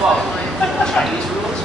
well, Chinese rules.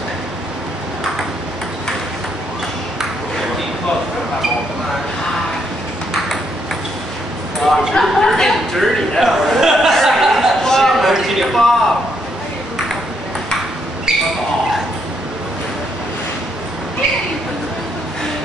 You're getting dirty now.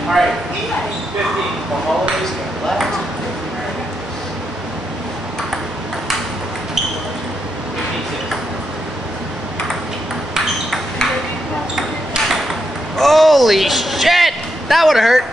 All right, 15 for holidays. Holy shit! That would have hurt.